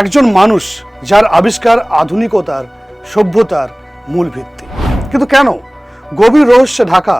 একজন মানুষ যার আবিষ্কার আধুনিকতার সভ্যতার মূল ভিত্তি। কিন্তু কেন? গভীর রহস্যে ঢাকা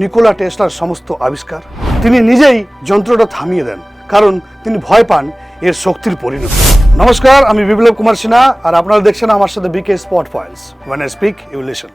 নিকোলা টেসলার সমস্ত আবিষ্কার। তিনি নিজেই যন্ত্রটা থামিয়ে দেন, কারণ তিনি ভয় পান এর শক্তির পরিণতি। নমস্কার, আমি বিপ্লব কুমার সিনহা, আর আপনারা দেখছেন আমার সাথে B K spot points when I speak you listen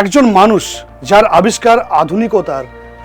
একজন মানুষ যার আবিষ্কার আধুনিকতার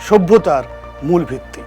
সভ্যতার মূল ভিত্তি।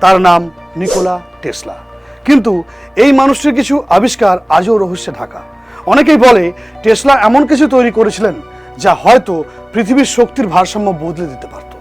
তার নাম নিকোলা টেসলা। কিন্তু এই মানুষটির কিছু আবিষ্কার আজও রহস্যে ঢাকা। অনেকেই বলে টেসলা এমন কিছু তৈরি করেছিলেন যা হয়তো পৃথিবীর শক্তির ভারসাম্য বদলে দিতে পারত।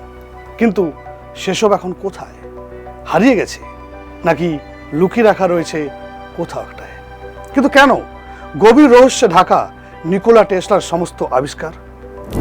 কিন্তু সেসব এখন কোথায়? হারিয়ে গেছে? নাকি লুকিয়ে রাখা রয়েছে কোথাও একটায়? কিন্তু কেন গভীর রহস্যে ঢাকা নিকোলা টেসলার সমস্ত আবিষ্কার?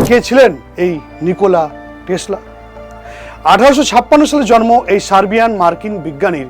কে ছিলেন এই নিকোলা টেসলা? আঠারোশো ছাপ্পান্ন সালে জন্ম এই সার্বিয়ান মার্কিন বিজ্ঞানীর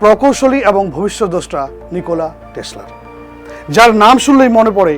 প্রকৌশলী এবং ভবিষ্যদ্রষ্টা নিকোলা টেসলার, যার নাম শুনলেই মনে পড়ে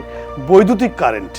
বৈদ্যুতিক কারেন্ট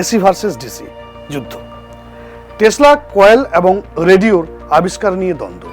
এসি ভার্সেস ডিসি যুদ্ধ। টেসলা, কয়েল এবং রেডিওর আবিষ্কার নিয়ে দ্বন্দ্ব।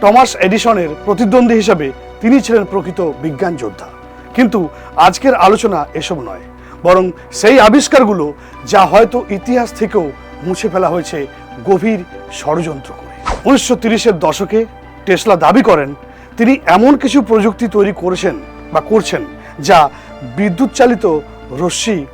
টমাস এডিসনের প্রতিদ্বন্দ্বী হিসাবে তিনি ছিলেন প্রকৃত বিজ্ঞান যোদ্ধা। কিন্তু আজকের আলোচনা এসব নয়, বরং সেই আবিষ্কারগুলো যা হয়তো ইতিহাস থেকেও মুছে ফেলা হয়েছে গভীর ষড়যন্ত্র করে। উনিশশো তিরিশের দশকে টেসলা দাবি করেন, তিনি এমন কিছু প্রযুক্তি তৈরি করেছেন বা করছেন যা বিদ্যুৎ চালিত রশ্মি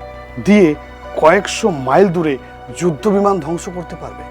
দিয়ে কয়েকশো মাইল দূরে যুদ্ধ বিমান ধ্বংস করতে পারবে।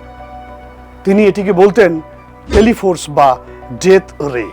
তিনি এটিকে বলতেন টেলিফোর্স বা ডেথ রে।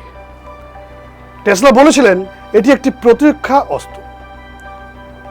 টেসলা বলেছিলেন, এটি একটি প্রতিরক্ষা অস্ত্র।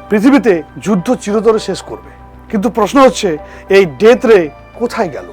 পৃথিবীতে যুদ্ধ চিরতরে শেষ করবে। কিন্তু প্রশ্ন হচ্ছে, এই ডেথ রে কোথায় গেল?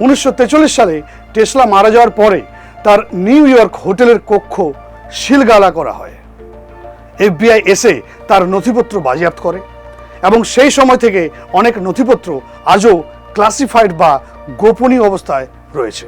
উনিশশো সালে টেসলা মারা যাওয়ার পরে তার নিউ ইয়র্ক হোটেলের কক্ষ শিলগালা করা হয়। এফবিআই এসে তার নথিপত্র বাজেয়াপ্ত করে এবং সেই সময় থেকে অনেক নথিপত্র আজও ক্লাসিফাইড বা গোপনীয় অবস্থায় রয়েছে।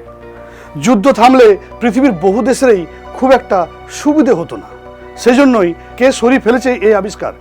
যুদ্ধ থামলে পৃথিবীর বহু দেশেরই খুব একটা সুবিধে হতো না। সেজন্যই কে সরিয়ে ফেলেছে এই আবিষ্কার?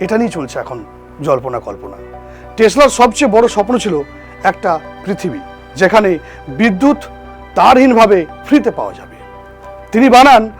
এটা নিয়ে চলছে এখন জল্পনা কল্পনা টেসলার সবচেয়ে বড় স্বপ্ন ছিল একটা পৃথিবী, যেখানে বিদ্যুৎ তারহীনভাবে ফ্রিতে পাওয়া যাবে। তিনি বানান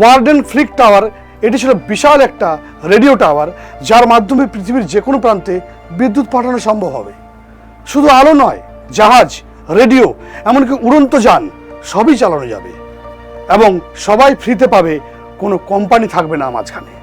ওয়ার্ডেন ফ্লিক টাওয়ার। এটি ছিল বিশাল একটা রেডিও টাওয়ার, যার মাধ্যমে পৃথিবীর যে কোনো প্রান্তে বিদ্যুৎ পাঠানো সম্ভব হবে। শুধু আলো নয়, জাহাজ, রেডিও, এমনকি উড়ন্ত যান, সবই চালানো যাবে। এবং সবাই ফ্রিতে পাবে, কোনো কোম্পানি থাকবে না মাঝখানে।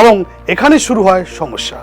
এবং এখানে শুরু হয় সমস্যা।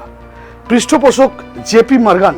পৃষ্ঠপোষক জেপি মার্গান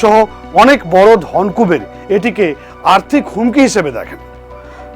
সহ অনেক বড় ধনকুবের এটিকে আর্থিক হুমকি হিসেবে দেখেন।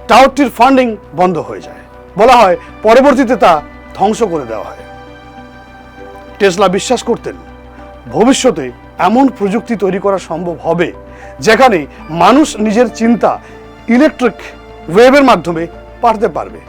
টাওয়ারটির ফান্ডিং বন্ধ হয়ে যায়। বলা হয় পরবর্তীতে তা ধ্বংস করে দেওয়া হয়। টেসলা বিশ্বাস করতেন, ভবিষ্যতে এমন প্রযুক্তি তৈরি করা সম্ভব হবে যেখানে মানুষ নিজের চিন্তা ইলেকট্রিক ওয়েভের মাধ্যমে পাঠাতে পারবে।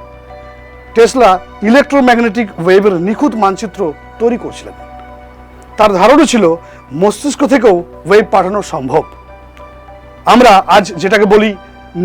টেসলা ইলেকট্রোম্যাগনেটিক ওয়েভের নিখুঁত মানচিত্র তৈরি করছিলেন। তার ধারণা ছিল মস্তিষ্ক থেকেও ওয়েভ পাঠানো সম্ভব। আমরা আজ যেটাকে বলি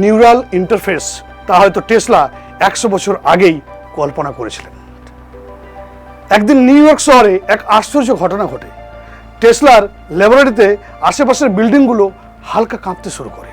নিউরাল ইন্টারফেস, তা হয়তো টেসলা একশো বছর আগেই কল্পনা করেছিলেন। একদিন নিউ ইয়র্ক শহরে এক আশ্চর্য ঘটনা ঘটে। টেসলার ল্যাবরেটরিতে আশেপাশের বিল্ডিংগুলো হালকা কাঁপতে শুরু করে।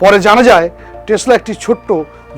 পরে জানা যায়, টেসলা একটি ছোট্ট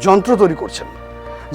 যন্ত্র তৈরি করছেন,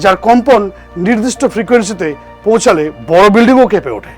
যার কম্পন নির্দিষ্ট ফ্রিকোয়েন্সিতে পৌঁছালে বড় বিল্ডিংও কেঁপে ওঠে।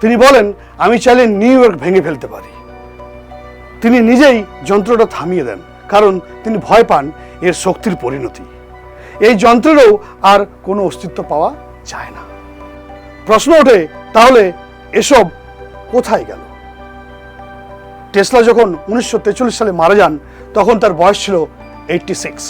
তিনি বলেন, আমি চাইলে নিউ ইয়র্ক ভেঙে ফেলতে পারি। তিনি নিজেই যন্ত্রটা থামিয়ে দেন, কারণ তিনি ভয় পান এর শক্তির পরিণতি। এই যন্ত্রেরও আর কোনো অস্তিত্ব পাওয়া যায় না। প্রশ্ন ওঠে, তাহলে এসব কোথায় গেল? টেসলা যখন উনিশশো সালে মারা যান, তখন তার বয়স ছিল এইটটি সিক্স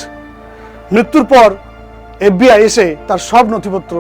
মৃত্যুর পর এফবিআই এসে তার সব নথিপত্র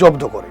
জব্দ করে।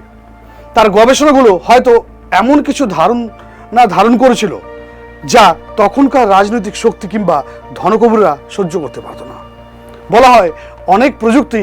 তার গবেষণাগুলো হয়তো এমন কিছু ধারণ, না ধারণ করেছিল যা তখনকার রাজনৈতিক শক্তি কিংবা ধনকবুররা সহ্য করতে পারত না। বলা হয়, অনেক প্রযুক্তি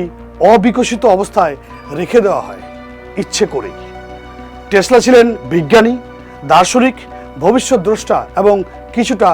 অবিকশিত অবস্থায় রেখে দেওয়া হয়, ইচ্ছে করেই। টেসলা ছিলেন বিজ্ঞানী, দার্শনিক, ভবিষ্যৎ দ্রষ্টা এবং কিছুটা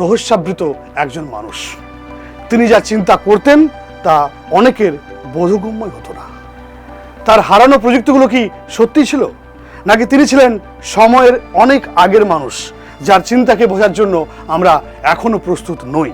রহস্যাবৃত একজন মানুষ। তিনি যা চিন্তা করতেন তা অনেকের বোধগম্যই হতো না। তার হারানো প্রযুক্তিগুলো কি সত্যি ছিল? নাকি তিনি ছিলেন সময়ের অনেক আগের মানুষ, যার চিন্তাকে বোঝার জন্য আমরা এখনও প্রস্তুত নই?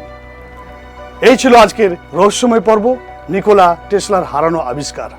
এই ছিল আজকের রহস্যময় পর্ব, নিকোলা টেসলার হারানো আবিষ্কার।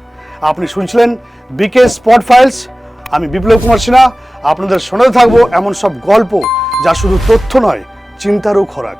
আপনি শুনছিলেন বিকে স্পট ফাইলস। আমি বিপ্লব কুমার সিনহা, আপনাদের শোনাতে থাকব এমন সব গল্প যা শুধু তথ্য নয়, চিন্তারও খোরাক।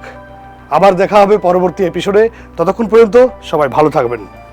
আবার দেখা হবে পরবর্তী এপিসোডে ততক্ষণ পর্যন্ত সবাই ভালো থাকবেন।